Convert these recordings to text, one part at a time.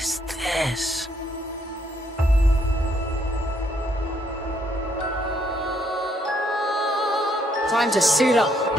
is this? Time to suit up.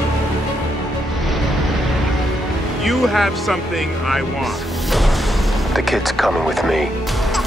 You have something I want. The kid's coming with me.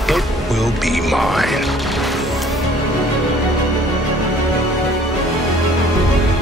It will be mine.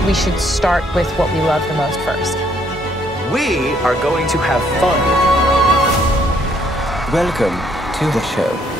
We should start with what we love the most first. We are going to have fun. Welcome to the show.